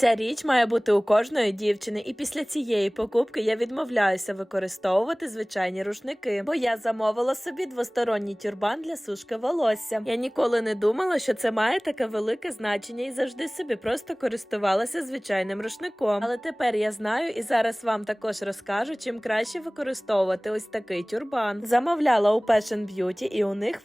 Ця річ має бути у кожної дівчини, і після цієї покупки я відмовляюся використовувати звичайні рушники, бо я замовила собі двосторонній тюрбан для сушки волосся. Я ніколи не думала, що це має таке велике значення, і завжди собі просто користувалася звичайним рушником. Але тепер я знаю і зараз вам також розкажу, чим краще використовувати ось такий тюрбан. Замовляла у Passion Beauty і у них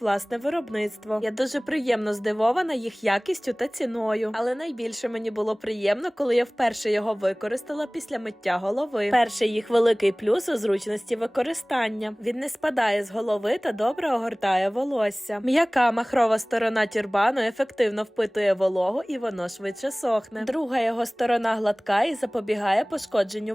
власне виробництво. Я дуже приємно здивована їх якістю та ціною. Але найбільше мені було приємно, коли я вперше його використала після миття голови. Перший їх великий плюс у зручності використання. Він не спадає з голови та добре огортає волосся. М'яка махрова сторона тюрбану ефективно впитує вологу і воно швидше сохне. Друга його сторона гладка і запобігає пошкодженню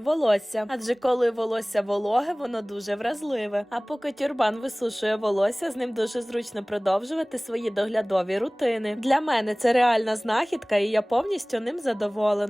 волосся. Адже коли волосся вологе, воно дуже вразливе. А поки тюрбан висушує волосся, з ним дуже зручно продовжувати свої доглядові рутини. Для мене це реальна знахідка, і я повністю ним задоволена.